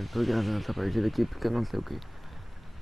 Eu tô gravando essa partida aqui porque eu não sei o que.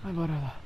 Vai, bora lá.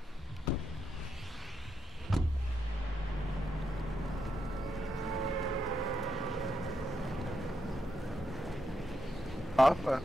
Nossa,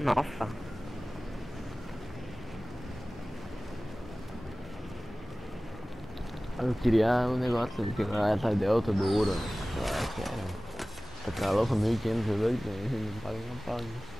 Nossa. Eu queria o negócio de essa delta do ouro. Ah, quero. Tá calor com 1500 jogadores, né? não paga uma pau.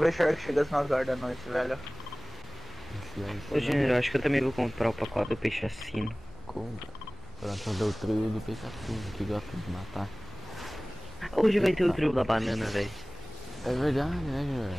Né? eu vou que chega às 9 horas da noite, velho. Silêncio. Ô, Júnior, eu acho que eu também vou comprar o pacote do peixe assino. Compra. Pra fazer o trio do peixe assim, que gosta de matar. Hoje vai ter o trio da banana, velho. É verdade, né, Júnior?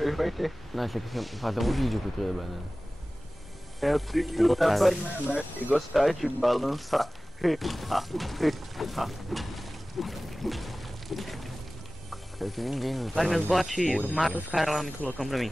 Hoje vai ter. Não, achei que fazer um vídeo pro trio da banana. É o trilho da banana e gostar de balançar. Quero que ninguém não Vai, tá meus bots, fone, mata os caras lá me colocam pra mim.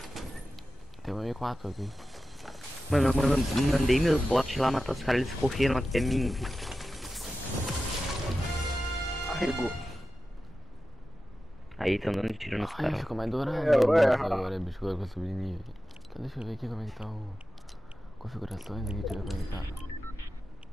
Tem um M4 aqui. Mano, eu mano, mandei meus bots lá matar os caras, eles correram até mim. Arregou. Aí tão dando tiro nos caras. ficou mais dourado É, ué. agora, bicho, agora eu subi nível. Então deixa eu ver aqui como é que tá o... Configurações aqui, deixa eu ver como é que tá.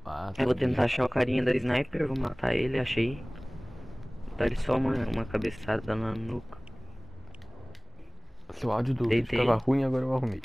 Ah, Eu vou tentar achar o carinha da sniper, vou matar ele, achei. Dar ele só uma, uma cabeçada na nuca. Se o áudio do vídeo tava ruim, agora eu arrumei.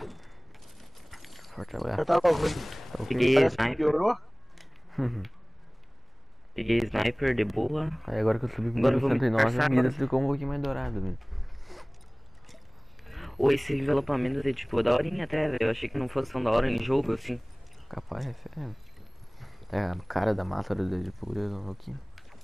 Forte Eu tava ruim. É o Peguei sniper, piorou. peguei sniper de boa. Aí agora que eu subi pro Agora eu nível vou me 109, a mira ficou um pouquinho mais dourada, velho. Ou esse envelopamento é tipo daorinha até, velho. Eu achei que não fosse tão da hora em jogo, assim. Capaz, é sério. É, a cara da máscara do Deadpool, eu um pouquinho.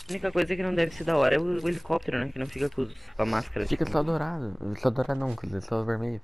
A única coisa que não deve ser da hora é o, o helicóptero, né? Que não fica com, os- com a máscara. Fica tipo. só dourado. Só dourado não, quer dizer, só vermelho.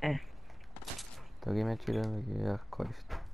É. Tem alguém me atirando aqui, a costa.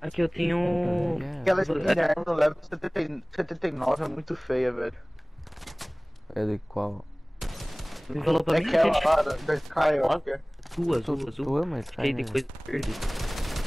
Aqui eu tenho. É, Aquela skin arma no level 70 79 é muito feia, velho. é de qual? O É envelopamento aquela é lá da, da Skywalker. azul, azul, Tu, azul. tu ama esse cara, Cheio de coisa verde.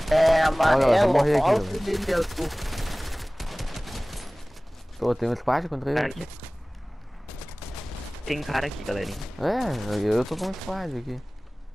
É amarelo, velho. dele azul. Pô, tem um squad contra ele aqui. aqui. Tem cara aqui, galerinha. É, eu tô com um squad aqui.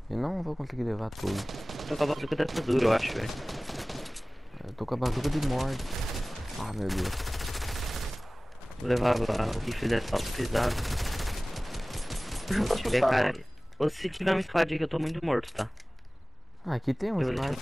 E não vou conseguir levar tudo. Tô com a bazuca dessa dura, eu acho, velho. Eu tô com a bazuca de morte. Ah, meu Deus. Vou levar lá o rifle dessa alta pesado. Se tiver cara. Ou se tiver um squad aqui, eu tô muito morto, tá? Ah, aqui tem um Eu squad.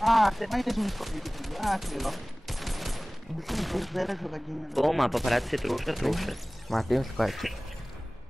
Ah, tem mais um comigo. Ah, que legal. Toma, pra parar de ser trouxa, trouxa. Matei squad.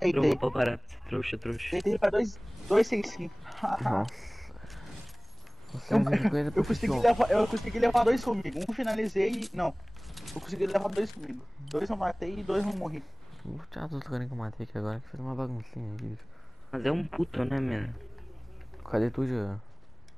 Deitei. Toma pra parar de ser trouxa, trouxa. Deitei pra 265. Nossa. Você Eu, é uma coisa eu, consegui levar, eu consegui levar dois comigo. Um finalizei e. Não. Eu consegui levar dois comigo. Dois eu matei e dois eu morri. Vou tirar dos caras que eu matei aqui agora, que fez uma baguncinha aqui, bicho. Mas é um puto, né, mano? Cadê tu, já?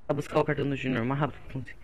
Vai buscar o cartão do Junior mais rápido que consigo.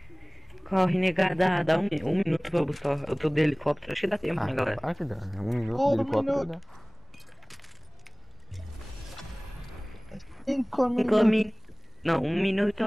Corre, negada, dá um, um minuto pra buscar o teu do helicóptero. Acho que dá tempo, Ah, né, galera? que dá. né? Um minuto Um de helicóptero minuto. dá. Cinco Cinco min... Não, um minuto.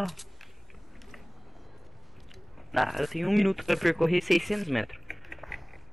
Dá, eu tenho um minuto pra percorrer 600 metros.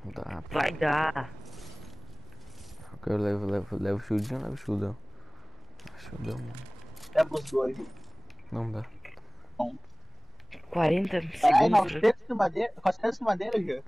Dá. Vai dar. Eu levo, levo, levo shieldinho, levo shieldão. Shieldão, Leva os dois. não dá. 40 Ai, segundos. 900 de madeira. 400 de madeira já.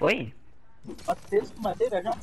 Oi? 400 de madeira já.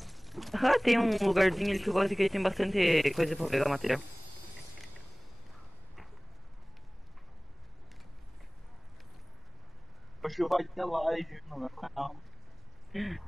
Ah, tem um lugarzinho ali que eu gosto que tem bastante coisa pra pegar material. Hoje vai ter live no meu canal.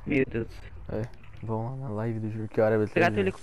Meu Deus. É, vamos lá na live do Juro. Que hora vai ser? Pegar teu, helic...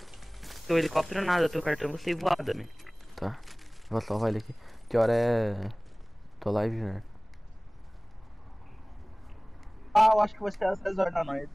teu helicóptero nada, teu cartão você voada, né? Tá. Vou salvar ele aqui. Que hora é. Tô live, né? Ah, eu acho que vai ser às 10 horas da noite.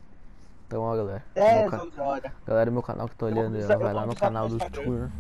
Então, ó, galera. 10, Meu ca- 11 horas. Galera, meu canal que tá olhando, avisar- vai eu lá no canal do. Tour.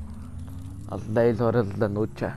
Às 10 horas da noite. ó.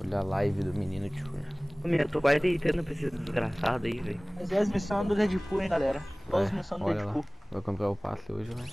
Olha a live do menino Tour. Ô, meu, eu tô quase deitando pra esse desgraçado aí, velho. Mas é as missões do Deadpool, hein, galera. Todas as É, missões do olha lá. Deadpool. Vou comprar o passe hoje, né?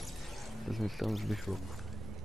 As missões do bicho.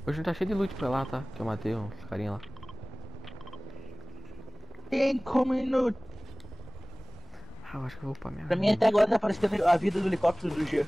Hoje tá cheio de loot pra lá, tá? Que eu matei uns carinha lá. 5 minutos. Ah, eu acho que eu vou pra minha. Pra mim até agora tá aparecendo a vida do helicóptero do G.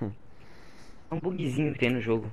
É um bugzinho que tem no jogo.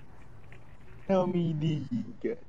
Não me diga.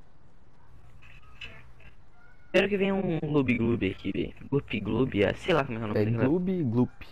Espero que venha um Gloob Gloob aqui, velho. Gloop Gloob, ah, sei lá como é o nome É dele. Gloob Gloop.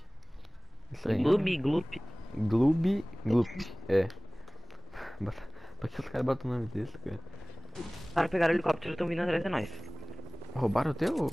Isso aí. Gloob Gloop. Gloob Gloop. É. Pra que os caras botam o nome desse, cara? Os caras pegaram o helicóptero e estão vindo atrás de nós. Roubaram o teu?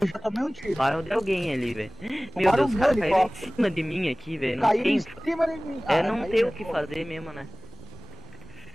Eu já tomei um tiro. Roubaram de alguém ali, velho. Meu Deus, os o caras meu caíram em cima de mim aqui, velho. Não Caiu tem. em cima de mim. É, Ah, não caiu, tem o que pô? fazer mesmo, né?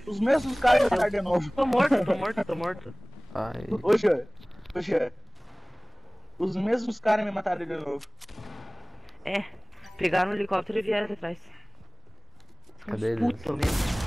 Os mesmos caras me mataram de novo. Tô morto, tô morto, tô morto. Ai. Ô, Jean. Os mesmos caras me mataram de novo. É, pegaram o helicóptero e vieram atrás. Cadê eles? puta mesmo.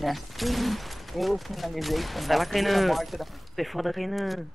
E assim, eu finalizei com Vai lá, Kainan. Você é foda, Kainan.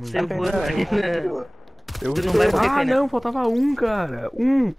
Você é voando. Kainan. Eu Tu não vai morrer, Ah, Kainan. não, faltava um, cara. Um.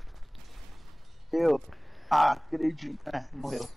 Eu. Ah, acredito. É, morreu.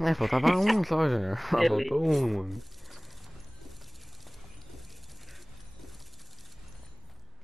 É, faltava um só já. Ah, faltou um, mano.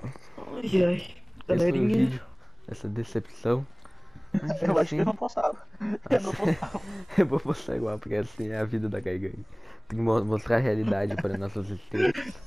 Ai, ai. O Galerinha. Essa decepção. Eu acho que eu não postava. Eu não postava. eu vou postar igual, porque assim é a vida da Gaigan. Tem que mo- mostrar a realidade para nossos inscritos.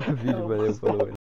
Esse vídeo, valeu, falou.